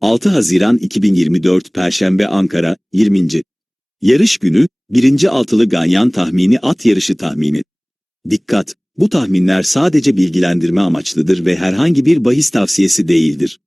6 Haziran 2024 Perşembe Ankara 20. Yarış günü, birinci altılı ganyan tahmini at yarışı tahmini. Dikkat! Bu tahminler sadece bilgilendirme amaçlıdır ve herhangi bir bahis tavsiyesi değildir.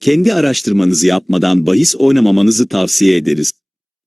Kendi araştırmanızı yapmadan bahis oynamamanızı tavsiye ederiz.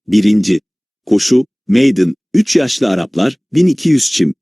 1. Koşu, Maiden, 3 yaşlı Araplar, 1200 çim.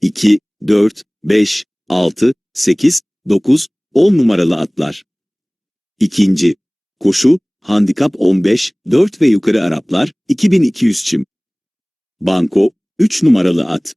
2, 4, 5, 6, 8, 9, 10 numaralı atlar. İkinci, koşu, handikap 15, 4 ve yukarı Araplar, 2200 çim. Banko, 3 numaralı at.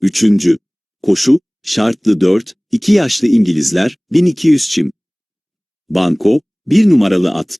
Üçüncü, koşu, şartlı 4, 2 yaşlı İngilizler, 1200 çim. Banko, 1 numaralı at.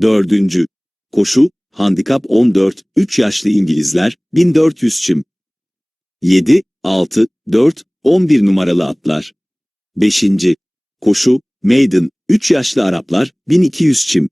Dördüncü, koşu, handikap 14, 3 yaşlı İngilizler, 1400 çim. 7, 6, 4, 11 numaralı atlar. 5. Koşu, Maiden, 3 yaşlı Araplar, 1200 çim.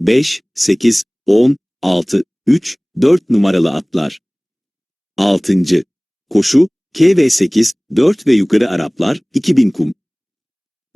5, 8, 10, 6, 3, 4 numaralı atlar. 6. Koşu, KV8, 4 ve yukarı Araplar, 2000 kum.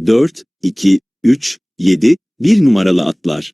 4, 2, 3, 7, 1 numaralı atlar.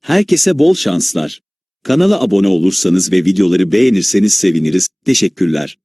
Herkese bol şanslar. Kanala abone olursanız ve videoları beğenirseniz seviniriz. Teşekkürler.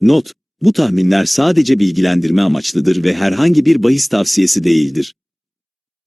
Not: Bu tahminler sadece bilgilendirme amaçlıdır ve herhangi bir bahis tavsiyesi değildir.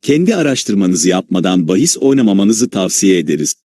Kendi araştırmanızı yapmadan bahis oynamamanızı tavsiye ederiz.